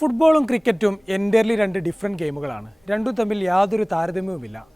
ഫുട്ബോളും ക്രിക്കറ്റും എന്റർലി രണ്ട് ഡിഫറെന്റ് ഗെയിമുകളാണ് രണ്ടും തമ്മിൽ യാതൊരു താരതമ്യവുമില്ല.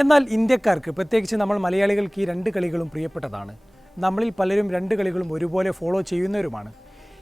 എന്നാൽ ഇന്ത്യക്കാർക്ക് പ്രത്യേകിച്ച് നമ്മൾ മലയാളികൾക്ക് ഈ രണ്ട് കളികളും പ്രിയപ്പെട്ടതാണ്. നമ്മളിൽ പലരും രണ്ട് കളികളും ഒരുപോലെ ഫോളോ ചെയ്യുന്നവരുമാണ്.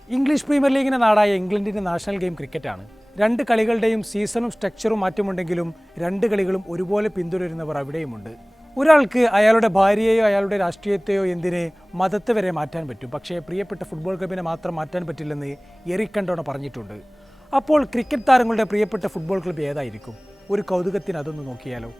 ഇംഗ്ലീഷ് പ്രീമിയർ ലീഗിന്റെ നാടായ ഇംഗ്ലണ്ടിന്റെ നാഷണൽ ഗെയിം ക്രിക്കറ്റാണ് രണ്ട് കളികളുടെയും സീസണും സ്ട്രക്ചറും മാറ്റമുണ്ടെങ്കിലും രണ്ട് കളികളും ഒരുപോലെ പിന്തുടരുന്നവർ അവിടെയുമുണ്ട്. ഒരാൾക്ക് അയാളുടെ ഭാര്യയെയോ അയാളുടെ രാഷ്ട്രീയത്തെയോ എന്തിനെ മതത്തെ വരെ മാറ്റാൻ പറ്റും. പക്ഷേ പ്രിയപ്പെട്ട ഫുട്ബോൾ ക്ലബിനെ മാത്രം മാറ്റാൻ പറ്റില്ലെന്ന് എറിക് കണ്ടോണ പറഞ്ഞിട്ടുണ്ട്. അപ്പോൾ ക്രിക്കറ്റ് താരങ്ങളുടെ പ്രിയപ്പെട്ട ഫുട്ബോൾ ക്ലബ്ബ് ഏതായിരിക്കും? ഒരു കൗതുകത്തിന് അതൊന്ന് നോക്കിയാലോ.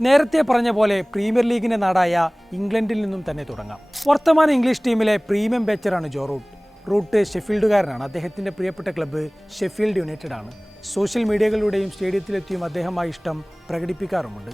നേരത്തെ പറഞ്ഞ പോലെ പ്രീമിയർ ലീഗിന്റെ നാടായ ഇംഗ്ലണ്ടിൽ നിന്നും തന്നെ തുടങ്ങാം. വർത്തമാന ഇംഗ്ലീഷ് ടീമിലെ പ്രീമിയം ബാച്ചറാണ് ജോ റൂട്ട്. റൂട്ട് ഷെഫീൽഡുകാരനാണ്. അദ്ദേഹത്തിന്റെ പ്രിയപ്പെട്ട ക്ലബ്ബ് ഷെഫീൽഡ് യുണൈറ്റഡ് ആണ്. സോഷ്യൽ മീഡിയകളിലൂടെയും സ്റ്റേഡിയത്തിലെത്തിയും അദ്ദേഹം ആ ഇഷ്ടം പ്രകടിപ്പിക്കാറുമുണ്ട്.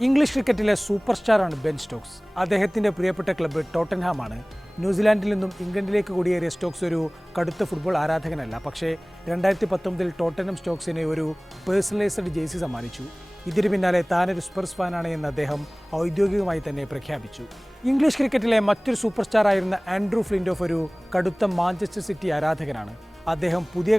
ഇംഗ്ലീഷ് ക്രിക്കറ്റിലെ സൂപ്പർ സ്റ്റാറാണ് ബെൻ സ്റ്റോക്സ്. അദ്ദേഹത്തിന്റെ പ്രിയപ്പെട്ട ക്ലബ്ബ് ടോട്ടൻഹാം ആണ് ന്യൂസിലാൻഡിൽ നിന്നും ഇംഗ്ലണ്ടിലേക്ക് കുടിയേറിയ സ്റ്റോക്സ് ഒരു കടുത്ത ഫുട്ബോൾ ആരാധകനല്ല. പക്ഷേ രണ്ടായിരത്തി പത്തൊമ്പതിൽ ടോട്ടനം സ്റ്റോക്സിനെ ഒരു പേഴ്സണലൈസ്ഡ് ജേഴ്സി സമ്മാനിച്ചു. ഇതിനു പിന്നാലെ താനൊരു സ്പെർസ് ഫാനാണ് എന്ന് അദ്ദേഹം ഔദ്യോഗികമായി തന്നെ പ്രഖ്യാപിച്ചു. ഇംഗ്ലീഷ് ക്രിക്കറ്റിലെ മറ്റൊരു സൂപ്പർ സ്റ്റാർ ആയിരുന്ന ആൻഡ്രൂ ഫ്ലിൻഡോഫ് ഒരു കടുത്ത മാഞ്ചസ്റ്റർ സിറ്റി ആരാധകനാണ്. അദ്ദേഹം പുതിയ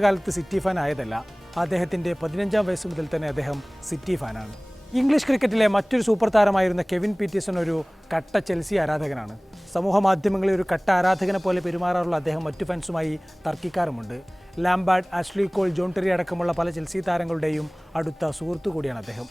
കാലത്ത് സിറ്റി ഫാൻ ആയതല്ല. അദ്ദേഹത്തിന്റെ പതിനഞ്ചാം വയസ്സ് മുതൽ തന്നെ അദ്ദേഹം സിറ്റി ഫാനാണ്. ഇംഗ്ലീഷ് ക്രിക്കറ്റിലെ മറ്റൊരു സൂപ്പർ താരമായിരുന്ന കെവിൻ പീറ്റേഴ്സൺ ഒരു കട്ട ചെൽസി ആരാധകനാണ്. സമൂഹ മാധ്യമങ്ങളിൽ ഒരു കട്ട ആരാധകനെ പോലെ പെരുമാറാറുള്ള അദ്ദേഹം മറ്റു ഫാൻസുമായി തർക്കിക്കാറുമുണ്ട്. Lampard Ashley Cole John Terry അടക്കമുള്ള പല ചെൽസി താരങ്ങളുടെയും അടുത്ത സുഹൃത്തു കൂടിയാണ് അദ്ദേഹം.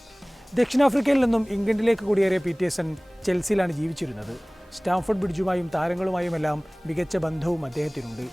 ദക്ഷിണാഫ്രിക്കയിൽ നിന്നും ഇംഗ്ലണ്ടിലേക്ക് കുടിയേറിയ പീറ്റേഴ്സൺ ചെൽസിയിലാണ് ജീവിച്ചിരുന്നത്. സ്റ്റാംഫോർഡ് ബ്രിഡ്ജുമായും താരങ്ങളുമായുമെല്ലാം മികച്ച ബന്ധവും അദ്ദേഹത്തിനുണ്ട്.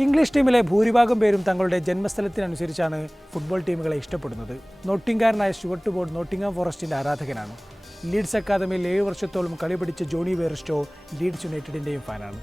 ഇംഗ്ലീഷ് ടീമിലെ ഭൂരിഭാഗം പേരും തങ്ങളുടെ ജന്മസ്ഥലത്തിനനുസരിച്ചാണ് ഫുട്ബോൾ ടീമുകളെ ഇഷ്ടപ്പെടുന്നത്. നോട്ടിംഗാരനായ സ്റ്റുവർട്ട് ബോർഡ് നോട്ടിംഗാം ഫോറസ്റ്റിന്റെ ആരാധകനാണ്. ലീഡ്സ് അക്കാദമിയിൽ ഏഴ് വർഷത്തോളം കളി പിടിച്ച ജോണി വേറിസ്റ്റോ ലീഡ്സ് യുണൈറ്റഡിന്റെയും ഫാനാണ്.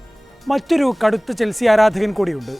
മറ്റൊരു കടുത്ത ചെൽസി ആരാധകൻ കൂടിയുണ്ട്.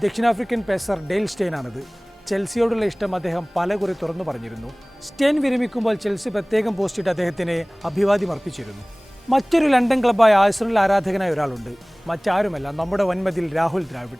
ദക്ഷിണാഫ്രിക്കൻ പേസർ ഡെയിൽ സ്റ്റെയിനാണിത്. ചെൽസിയോടുള്ള ഇഷ്ടം അദ്ദേഹം പലകുറി തുറന്നു പറഞ്ഞിരുന്നു. സ്റ്റെയിൻ വിരമിക്കുമ്പോൾ ചെൽസി പ്രത്യേകം പോസ്റ്റിട്ട് അദ്ദേഹത്തിന് അഭിവാദ്യം അർപ്പിച്ചിരുന്നു. മറ്റൊരു ലണ്ടൻ ക്ലബ്ബായ ആഴ്സണൽ ആരാധകനായ ഒരാളുണ്ട്. മറ്റാരുമല്ല നമ്മുടെ വൻമതിൽ രാഹുൽ ദ്രാവിഡ്.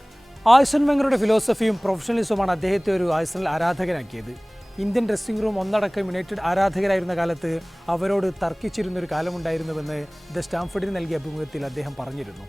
ആഴ്സൺ വെങ്ങറുടെ ഫിലോസഫിയും പ്രൊഫഷണലിസവുമാണ് അദ്ദേഹത്തെ ഒരു ആഴ്സണൽ ആരാധകനാക്കിയത്. ഇന്ത്യൻ ഡ്രസ്സിംഗ് റൂം ഒന്നടക്കം യുണൈറ്റഡ് ആരാധകരായിരുന്ന കാലത്ത് അവരോട് തർക്കിച്ചിരുന്നൊരു കാലമുണ്ടായിരുന്നുവെന്ന് ദ സ്റ്റാംഫോർഡിന് നൽകിയ അഭിമുഖത്തിൽ അദ്ദേഹം പറഞ്ഞിരുന്നു.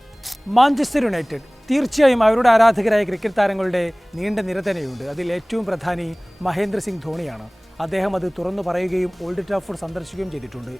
മാഞ്ചസ്റ്റർ യുണൈറ്റഡ് തീർച്ചയായും അവരുടെ ആരാധകരായ ക്രിക്കറ്റ് താരങ്ങളുടെ നീണ്ട നിര തന്നെയുണ്ട്. അതിൽ ഏറ്റവും പ്രധാനി മഹേന്ദ്ര സിംഗ് ധോണിയാണ്. അദ്ദേഹം അത് തുറന്നു പറയുകയും ഓൾഡ് ട്രാഫോർഡ് സന്ദർശിക്കുകയും ചെയ്തിട്ടുണ്ട്.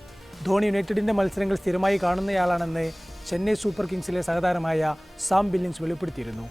ധോണി യുണൈറ്റഡിന്റെ മത്സരങ്ങൾ സ്ഥിരമായി കാണുന്നയാളാണെന്ന് ചെന്നൈ സൂപ്പർ കിങ്സിലെ സഹതാരമായ സാം ബില്ലിങ്സ് വെളിപ്പെടുത്തിയിരുന്നു.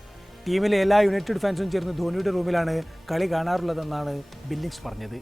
ടീമിലെ എല്ലാ യുണൈറ്റഡ് ഫാൻസും ചേർന്ന് ധോണിയുടെ റൂമിലാണ് കളി കാണാറുള്ളതെന്നാണ് ബില്ലിങ്സ് പറഞ്ഞത്.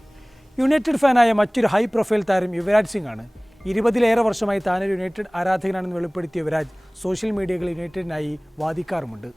യുണൈറ്റഡ് ഫാനായ മറ്റൊരു ഹൈ പ്രൊഫൈൽ താരം യുവരാജ് സിംഗ് ആണ് ഇരുപതിലേറെ വർഷമായി താനൊരു യുണൈറ്റഡ് ആരാധകനാണെന്ന് വെളിപ്പെടുത്തിയ യുവരാജ് സോഷ്യൽ മീഡിയകളിൽ യുണൈറ്റഡിനായി വാദിക്കാറുമുണ്ട്.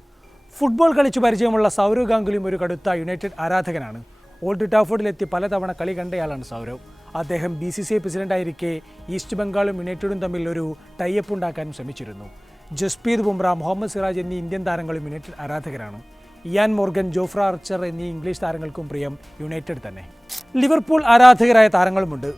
ഫുട്ബോൾ കളിച്ചു പരിചയമുള്ള സൗരവ് ഗാംഗുലിയും ഒരു കടുത്ത യുണൈറ്റഡ് ആരാധകനാണ്. ഓൾഡ് ടാഫോർഡിലെത്തി പലതവണ കളി കണ്ടയാളാണ് സൗരവ്. അദ്ദേഹം ബി സി സി ഐ പ്രസിഡന്റായിരിക്കെ ഈസ്റ്റ് ബംഗാളും യുണൈറ്റഡും തമ്മിൽ ഒരു ടൈ അപ്പ് ഉണ്ടാക്കാനും ശ്രമിച്ചിരുന്നു. ജസ്പ്രീത് ബുംറ മുഹമ്മദ് സിറാജ് എന്നീ ഇന്ത്യൻ താരങ്ങളും യുണൈറ്റഡ് ആരാധകരാണ്. ഇയാൻ മോർഗൻ ജോഫ്ര ആർച്ചർ എന്നീ ഇംഗ്ലീഷ് താരങ്ങൾക്കും പ്രിയം യുണൈറ്റഡ് തന്നെ. ലിവർപൂൾ ആരാധകരായ താരങ്ങളുമുണ്ട്.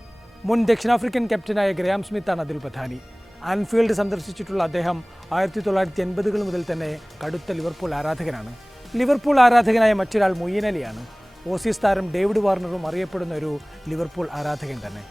മുൻ ദക്ഷിണാഫ്രിക്കൻ ക്യാപ്റ്റനായ ഗ്രയാം സ്മിത്താണ് അതിൽ പ്രധാനി. ആൻഫീൽഡ് സന്ദർശിച്ചിട്ടുള്ള അദ്ദേഹം ആയിരത്തി തൊള്ളായിരത്തി എൺപതുകൾ മുതൽ തന്നെ കടുത്ത ലിവർപൂൾ ആരാധകനാണ്. ലിവർപൂൾ ആരാധകനായ മറ്റൊരാൾ മൊയ്യൻ അലിയാണ്. ഓസീസ് താരം ഡേവിഡ് വാർണറും അറിയപ്പെടുന്ന ഒരു ലിവർപൂൾ ആരാധകൻ തന്നെ.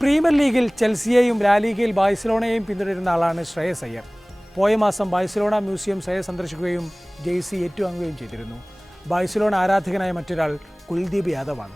പ്രീമിയർ ലീഗിൽ ചെൽസിയെയും ലാലീഗയിൽ ബാഴ്സലോണയെയും പിന്തുടരുന്ന ആളാണ് ശ്രേയസ് അയ്യർ. പോയ മാസം ബാഴ്സലോണ മ്യൂസിയം സയ സന്ദർശിക്കുകയും ജെയ്സി ഏറ്റുവാങ്ങുകയും ചെയ്തിരുന്നു. ബാഴ്സലോണ ആരാധകനായ മറ്റൊരാൾ കുൽദീപ് യാദവാണ്.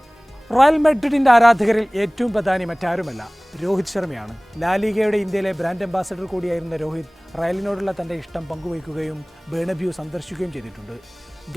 റോയൽ മെഡ്രിഡിന്റെ ആരാധകരിൽ ഏറ്റവും പ്രധാനി മറ്റാരുമല്ല രോഹിത് ശർമ്മയാണ്. ലാലിഗയുടെ ഇന്ത്യയിലെ ബ്രാൻഡ് അംബാസഡർ കൂടിയായിരുന്ന രോഹിത് റയലിനോടുള്ള തന്റെ ഇഷ്ടം പങ്കുവയ്ക്കുകയും ബേണബ്യൂ സന്ദർശിക്കുകയും ചെയ്തിട്ടുണ്ട്.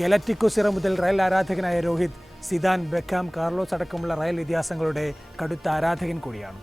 ഗലറ്റിക്കോ സിറ മുതൽ റയൽ ആരാധകനായ രോഹിത് സിദാൻ ബെക്കാം കാർലോസ് അടക്കമുള്ള റയൽ ഇതിഹാസങ്ങളുടെ കടുത്ത ആരാധകൻ കൂടിയാണ്.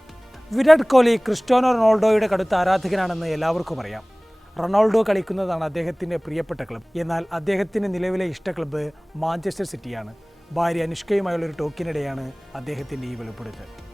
വിരാട് കോഹ്ലി ക്രിസ്റ്റ്യാനോ റൊണാൾഡോയുടെ കടുത്ത ആരാധകനാണെന്ന് എല്ലാവർക്കും അറിയാം. റൊണാൾഡോ കളിക്കുന്നതാണ് അദ്ദേഹത്തിന്റെ പ്രിയപ്പെട്ട ക്ലബ്ബ് എന്നാൽ അദ്ദേഹത്തിന് നിലവിലെ ഇഷ്ട ക്ലബ്ബ് മാഞ്ചസ്റ്റർ സിറ്റിയാണ്. ഭാര്യ അനുഷ്കയുമായുള്ള ഒരു ടോക്കിനിടെയാണ് അദ്ദേഹത്തിന്റെ ഈ വെളിപ്പെടുത്തൽ.